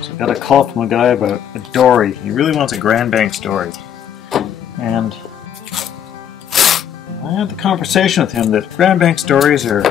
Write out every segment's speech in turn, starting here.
So I got a call from a guy about a dory. He really wants a Grand Banks dory. And I had the conversation with him that Grand Banks dories are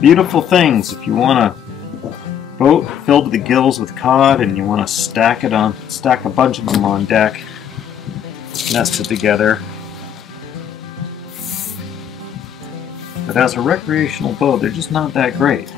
beautiful things if you want a boat filled to the gills with cod and you want to stack it on stack a bunch of them on deck nested together but as a recreational boat they're just not that great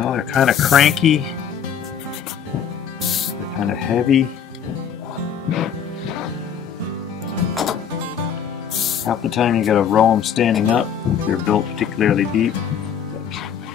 know they're kind of cranky they're kind of heavy Half the time you gotta row them standing up if they're built particularly deep.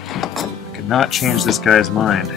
I could not change this guy's mind.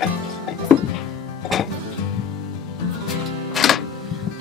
At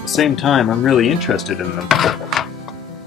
the same time, I'm really interested in them.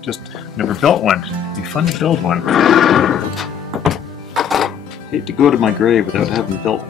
Just never built one. It'd be fun to build one. Hate to go to my grave without having built.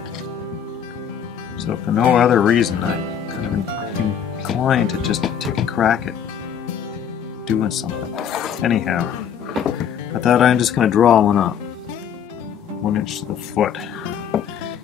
So for no other reason, I'm kind of inclined to just take a crack at doing something. Anyhow, I thought I'm just going to draw one up. One inch to the foot.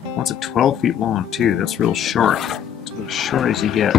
Wants it 12 feet long too. That's real short. It's as short as you get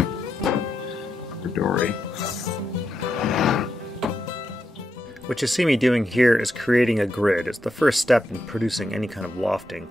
What you see me doing here is creating a grid. It's the first step in producing any kind of lofting.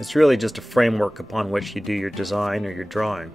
It's really just a framework upon which you do your design or your drawing.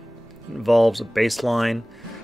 It involves a baseline,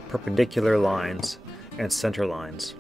perpendicular lines, and center lines.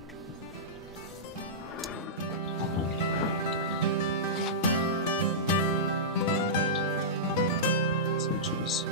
Six inches,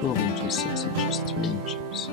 12 inches, 6 inches, 3 inches.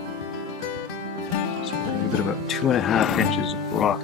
So we're going to give it about 2.5 inches of rock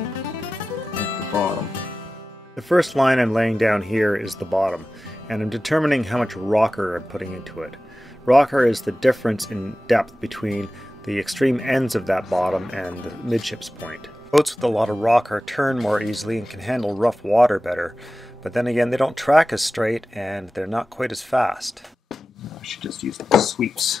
The first line I'm laying down here is the bottom, and I'm determining how much rocker I'm putting into it. Rocker is the difference in depth between the extreme ends of that bottom and the midships point. Boats with a lot of rocker turn more easily and can handle rough water better, but then again they don't track as straight and they're not quite as fast. I should just use sweeps.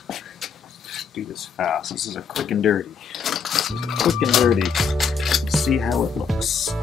Do this fast. This is a quick and dirty. This is a quick and dirty. Let's see how it looks.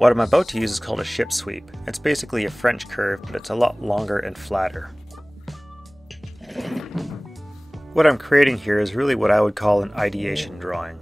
What I'm about to use is called a ship sweep. It's basically a French curve, but it's a lot longer and flatter. What I'm creating here is really what I would call an ideation drawing.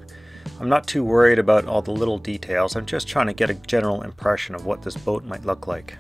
I'm not too worried about all the little details, I'm just trying to get a general impression of what this boat might look like.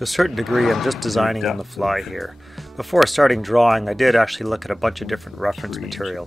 To a certain degree I'm just designing on the fly here. Before starting drawing, I did actually look at a bunch of different reference material.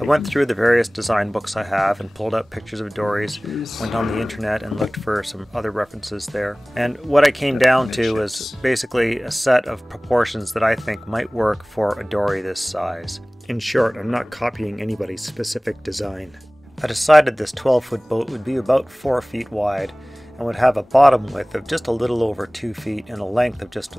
I went through the various design books I have and pulled out pictures of dories, went on the internet and looked for some other references there. And what I came down to is basically a set of proportions that I think might work for a dory this size. In short, I'm not copying anybody's specific design. I decided this 12 foot boat would be about 4 feet wide and would have a bottom width of just a little over 2 feet and a length of just a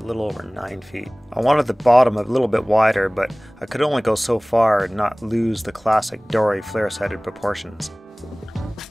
little over 9 feet. I wanted the bottom a little bit wider, but I could only go so far and not lose the classic dory flare-sided proportions.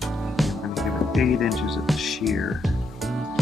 I'm going to give it 8 inches of the sheer.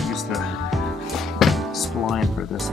Use the spline for this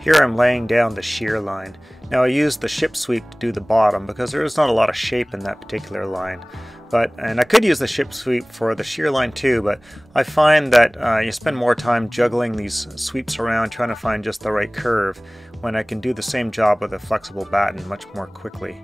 Here I'm laying down the sheer line. Now I used the ship sweep to do the bottom because there is not a lot of shape in that particular line. But and I could use the ship sweep for the sheer line too, but I find that uh, you spend more time juggling these sweeps around trying to find just the right curve when I can do the same job with a flexible batten much more quickly.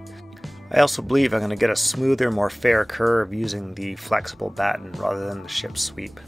I also believe I'm going to get a smoother, more fair curve using the flexible batten rather than the ship sweep.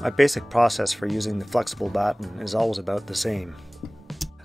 My basic process for using the flexible batten is always about the same.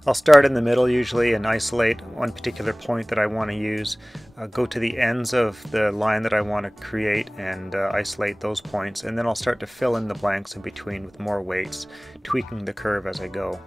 I'll start in the middle usually and isolate one particular point that I want to use, uh, go to the ends of the line that I want to create and uh, isolate those points, and then I'll start to fill in the blanks in between with more weights, tweaking the curve as I go.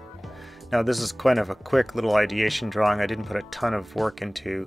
Now this is kind of a quick little ideation drawing, I didn't put a ton of work into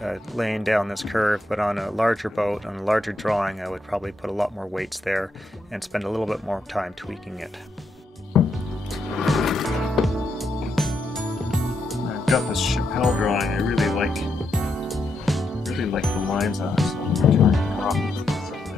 uh, laying down this curve, but on a larger boat, on a larger drawing, I would probably put a lot more weights there and spend a little bit more time tweaking it. Got this Chapelle drawing. I really like, really like the lines on it. So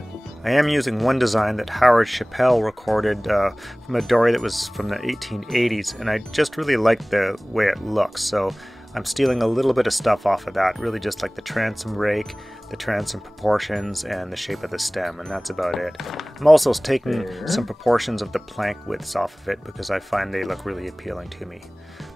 I'm using one design that Howard Chapelle recorded uh, from a dory that was from the 1880s, and I just really like the way it looks. So I'm stealing a little bit of stuff off of that, really just like the transom rake, the transom proportions, and the shape of the stem, and that's about it. I'm also taking there. some proportions of the plank widths off of it because I find they look really appealing to me.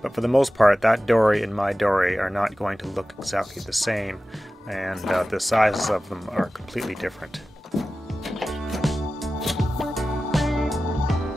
But for the most part, that dory and my dory are not going to look exactly the same, and uh, the sizes of them are completely different.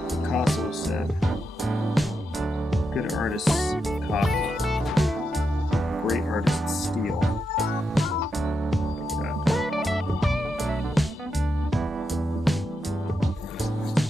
Picasso said, good artists copy,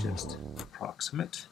Just approximate.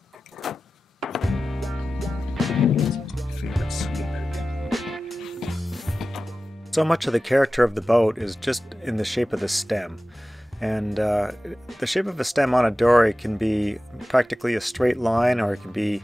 So much of the character of the boat is just in the shape of the stem. And uh, the shape of a stem on a dory can be practically a straight line or it can be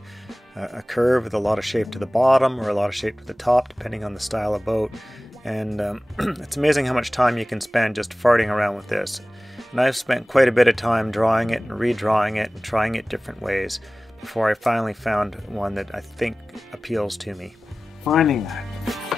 a curve with a lot of shape to the bottom or a lot of shape to the top depending on the style of boat. And um, it's amazing how much time you can spend just farting around with this. And I've spent quite a bit of time drawing it and redrawing it and trying it different ways before I finally found one that I think appeals to me. Finding that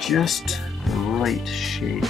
just right shape.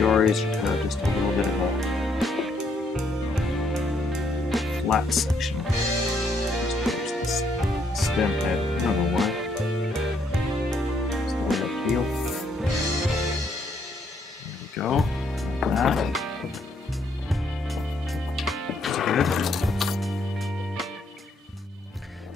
I have just a little bit of a flat section. Stem head. The way I feel. There we go. That. Good.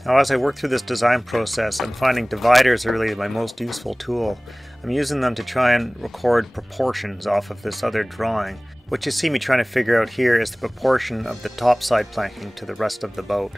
Now as I work through this design process, I'm finding dividers are really my most useful tool. I'm using them to try and record proportions off of this other drawing. What you see me trying to figure out here is the proportion of the topside planking to the rest of the boat.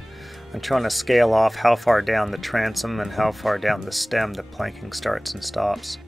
I'm trying to scale off how far down the transom and how far down the stem the planking starts and stops.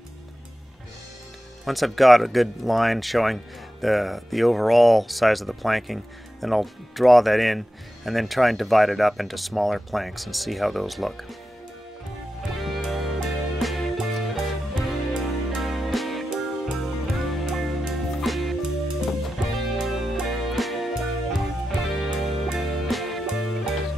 Once I've got a good line showing the, the overall size of the planking, then I'll draw that in and then try and divide it up into smaller planks and see how those look.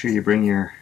Sure you bring your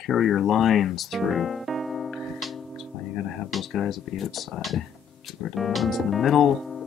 carry your lines through. That's why you gotta have those guys at the outside. Get rid of the ones in the middle.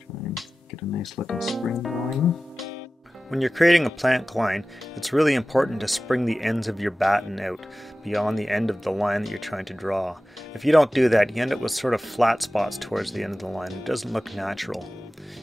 Try and get a nice looking spring going. When you're creating a plank line, it's really important to spring the ends of your batten out beyond the end of the line that you're trying to draw. If you don't do that, you end up with sort of flat spots towards the end of the line. It doesn't look natural.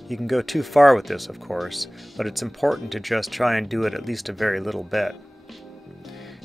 You can go too far with this, of course, but it's important to just try and do it at least a very little bit.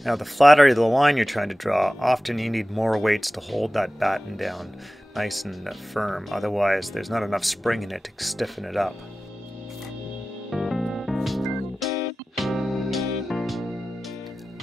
Now the flatter the line you're trying to draw, often you need more weights to hold that batten down nice and firm, otherwise there's not enough spring in it to stiffen it up.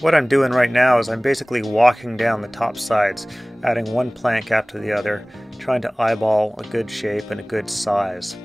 What I'm doing right now is I'm basically walking down the top sides, adding one plank after the other, trying to eyeball a good shape and a good size.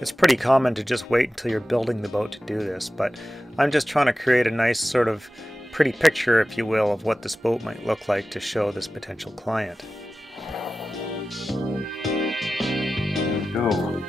It's pretty common to just wait until you're building the boat to do this, but I'm just trying to create a nice sort of pretty picture, if you will, of what this boat might look like to show this potential client. Go.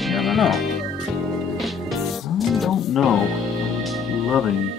I don't know. I don't know. Loving.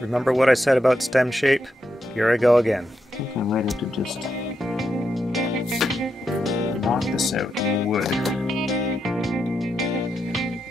Remember what I said about stem shape? Here I go again. I think I might have to just knock this out in wood. Have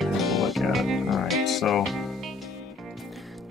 a look at it. Alright, so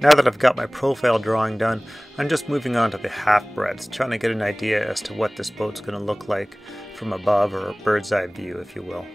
now that I've got my profile drawing done, I'm just moving on to the half breadths, trying to get an idea as to what this boat's going to look like from above, or a bird's eye view, if you will.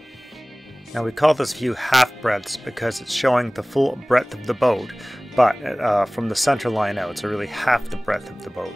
Now we call this view half breadths because it's showing the full breadth of the boat, but uh, from the center line out, so really half the breadth of the boat.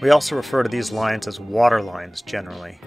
We also refer to these lines as water lines generally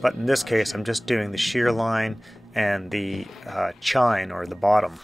but in this case I'm just doing the sheer line and the uh, chine or the bottom.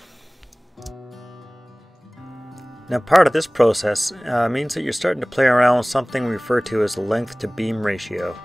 Now part of this process uh, means that you're starting to play around with something we refer to as length to beam ratio.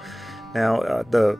Now uh, the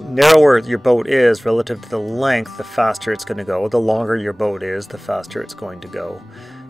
narrower your boat is relative to the length, the faster it's going to go. The longer your boat is, the faster it's going to go.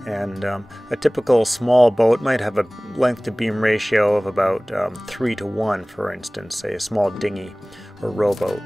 And um, a typical small boat might have a length to beam ratio of about um, 3 to 1, for instance, say a small dinghy or rowboat.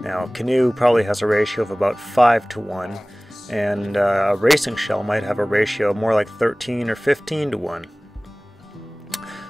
Now, canoe probably has a ratio of about 5 to 1, and uh, a racing shell might have a ratio more like 13 or 15 to 1.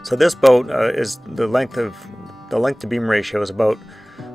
So this boat uh, is the length of the length to beam ratio is about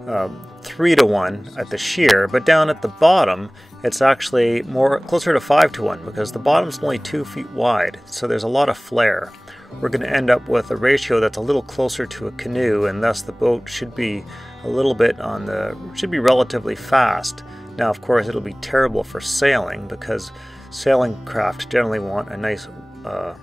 um, 3 to 1 at the sheer, but down at the bottom it's actually more closer to 5 to 1 because the bottom's only 2 feet wide, so there's a lot of flare. We're going to end up with a ratio that's a little closer to a canoe, and thus the boat should be a little bit on the should be relatively fast. Now, of course, it'll be terrible for sailing because sailing craft generally want a nice uh,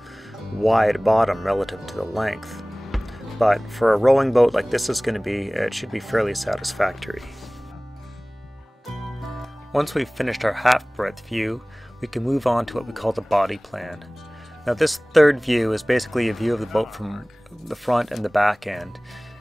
wide bottom relative to the length. But for a rowing boat like this is going to be, it should be fairly satisfactory. Once we've finished our half-breadth view, we can move on to what we call the body plan. Now this third view is basically a view of the boat from the front and the back end,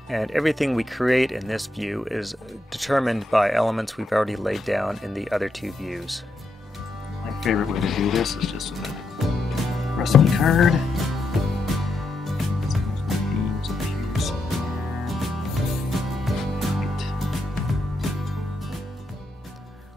and everything we create in this view is determined by elements we've already laid down in the other two views. My favorite way to do this is just with a recipe card.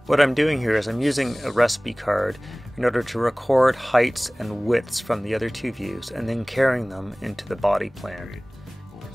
What I'm doing here is I'm using a recipe card in order to record heights and widths from the other two views and then carrying them into the body plan.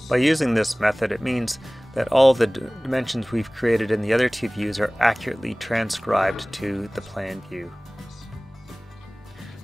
By using this method it means that all the dimensions we've created in the other two views are accurately transcribed to the plan view.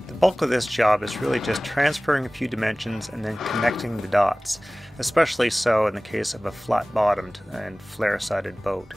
The bulk of this job is really just transferring a few dimensions and then connecting the dots, especially so in the case of a flat-bottomed and flare-sided boat.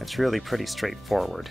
It's really pretty straightforward.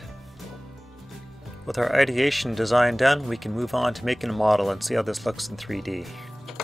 With our ideation design done, we can move on to making a model and see how this looks in 3D.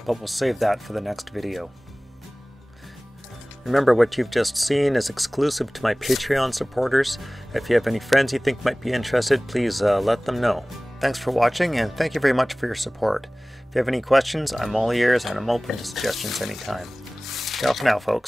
But we'll save that for the next video. Remember what you've just seen is exclusive to my Patreon supporters. If you have any friends you think might be interested, please uh, let them know. Thanks for watching and thank you very much for your support. If you have any questions, I'm all ears and I'm open to suggestions anytime. Ciao for now, folks.